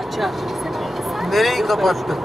Açar. Nereyi kapattın?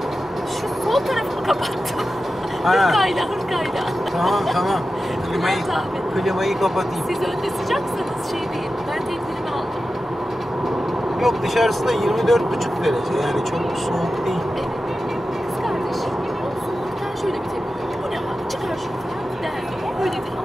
şu sol tarafını kapattım. Ha. hırkayla hırkayla. Tamam tamam. Klimayı, klimayı kapatayım. Siz önde sıcaksanız şey değil. Ben tedbirimi aldım. Yok dışarısında 24,5 derece yani çok soğuk değil. Evet. Kız kardeşim olsun. Ben şöyle bir tepki. Bu ne hal? Çıkar şunu falan derdi. O öyle değil.